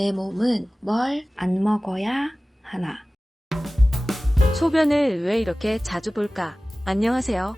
내 몸은 뭘 안 먹어야 하나. 소변을 왜 이렇게 자주 볼까? 안녕하세요.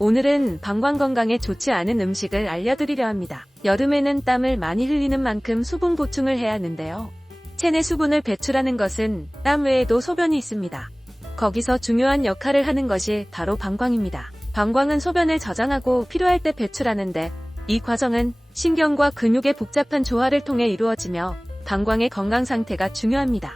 오늘은 방광 건강에 좋지 않은 음식을 알려드리려 합니다. 여름에는 땀을 많이 흘리는 만큼 수분 보충을 해야 하는데요. 체내 수분을 배출하는 것은 땀 외에도 소변이 있습니다. 거기서 중요한 역할을 하는 것이 바로 방광입니다. 방광은 소변을 저장하고 필요할 때 배출하는데 이 과정은 신경과 근육의 복잡한 조화를 통해 이루어지며 방광의 건강 상태가 중요합니다.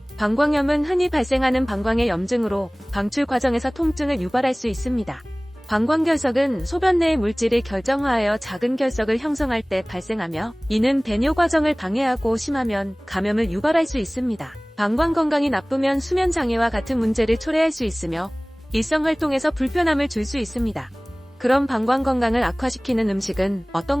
방광염은 흔히 발생하는 방광의 염증으로 방출 과정에서 통증을 유발할 수 있습니다. 방광결석은 소변 내의 물질이 결정화하여 작은 결석을 형성할 때 발생하며 이는 배뇨 과정을 방해하고 심하면 감염을 유발할 수 있습니다. 방광 건강이 나쁘면 수면 장애와 같은 문제를 초래할 수 있으며 일상 활동에서 불편함을 줄 수 있습니다. 그럼 방광 건강을 악화시키는 음식은 어떤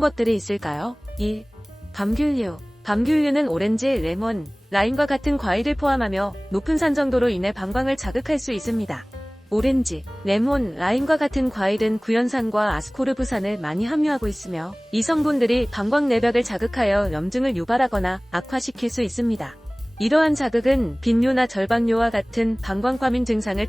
것들이 있을까요? 1. 감귤류. 감귤류는 오렌지, 레몬, 라임과 같은 과일을 포함하며 높은 산 정도로 인해 방광을 자극할 수 있습니다. 오렌지, 레몬, 라임과 같은 과일은 구연산과 아스코르브산을 많이 함유하고 있으며 이 성분들이 방광 내벽을 자극하여 염증을 유발하거나 악화시킬 수 있습니다. 이러한 자극은 빈뇨나 절박뇨와 같은 방광과민 증상을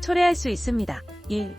초래할 수 있습니다. 1.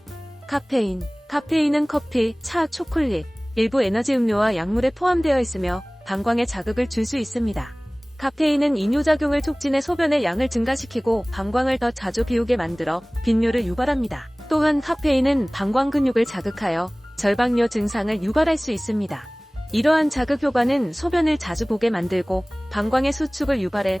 카페인. 카페인은 커피, 차, 초콜릿, 일부 에너지 음료와 약물에 포함되어 있으며 방광에 자극을 줄 수 있습니다. 카페인은 이뇨작용을 촉진해 소변의 양을 증가시키고 방광을 더 자주 비우게 만들어 빈뇨를 유발합니다. 또한 카페인은 방광 근육을 자극하여 절박뇨 증상을 유발할 수 있습니다. 이러한 자극 효과는 소변을 자주 보게 만들고 방광의 수축을 유발해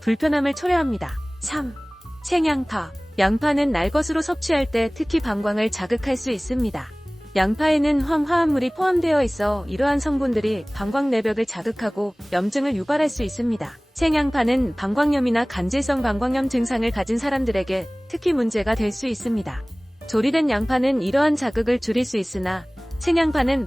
불편함을 초래합니다. 3. 생양파. 양파는 날 것으로 섭취할 때 특히 방광을 자극할 수 있습니다. 양파에는 황화합물이 포함되어 있어 이러한 성분들이 방광 내벽을 자극하고 염증을 유발할 수 있습니다. 생양파는 방광염이나 간질성 방광염 증상을 가진 사람들에게 특히 문제가 될 수 있습니다. 조리된 양파는 이러한 자극을 줄일 수 있으나 생양파는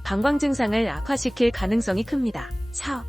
방광 증상을 악화시킬 가능성이 큽니다. 4.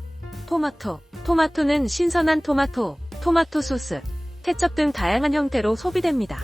토마토. 토마토는 신선한 토마토, 토마토 소스, 케첩 등 다양한 형태로 소비됩니다.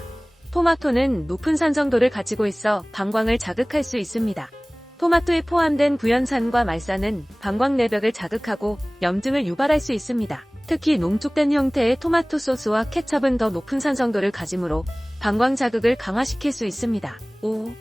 토마토는 높은 산 정도를 가지고 있어 방광을 자극할 수 있습니다. 토마토에 포함된 구연산과 말산은 방광 내벽을 자극하고 염증을 유발할 수 있습니다. 특히 농축된 형태의 토마토 소스와 케첩은 더 높은 산 정도를 가지므로 방광 자극을 강화시킬 수 있습니다. 5.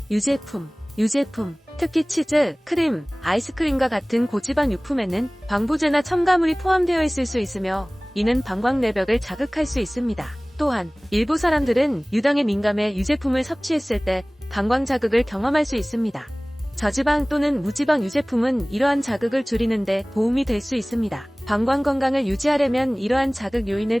유제품. 유제품. 특히 치즈, 크림, 아이스크림과 같은 고지방 유품에는 방부제나 첨가물이 포함되어 있을 수 있으며 이는 방광 내벽을 자극할 수 있습니다. 또한 일부 사람들은 유당에 민감해 유제품을 섭취했을 때 방광 자극을 경험할 수 있습니다. 저지방 또는 무지방 유제품은 이러한 자극을 줄이는데 도움이 될 수 있습니다. 방광 건강을 유지하려면 이러한 자극 요인을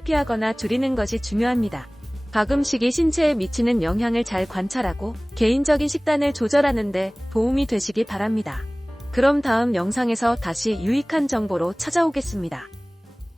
피하거나 줄이는 것이 중요합니다. 가금식이 신체에 미치는 영향을 잘 관찰하고 개인적인 식단을 조절하는데 도움이 되시기 바랍니다. 그럼 다음 영상에서 다시 유익한 정보로 찾아오겠습니다.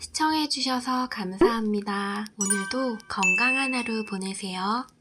시청해주셔서 감사합니다. 오늘도 건강한 하루 보내세요.